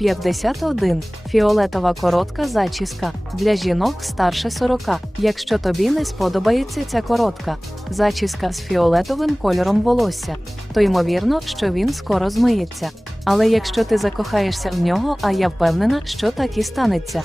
51. Фіолетова коротка зачіска для жінок старше 40. Якщо тобі не сподобається ця коротка зачіска з фіолетовим кольором волосся, то ймовірно, що він скоро змиється. Але якщо ти закохаєшся в нього, а я впевнена, що так і станеться,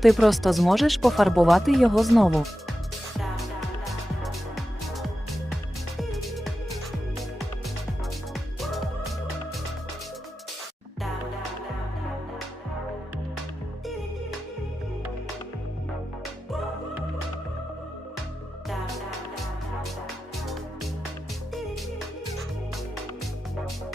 ти просто зможеш пофарбувати його знову.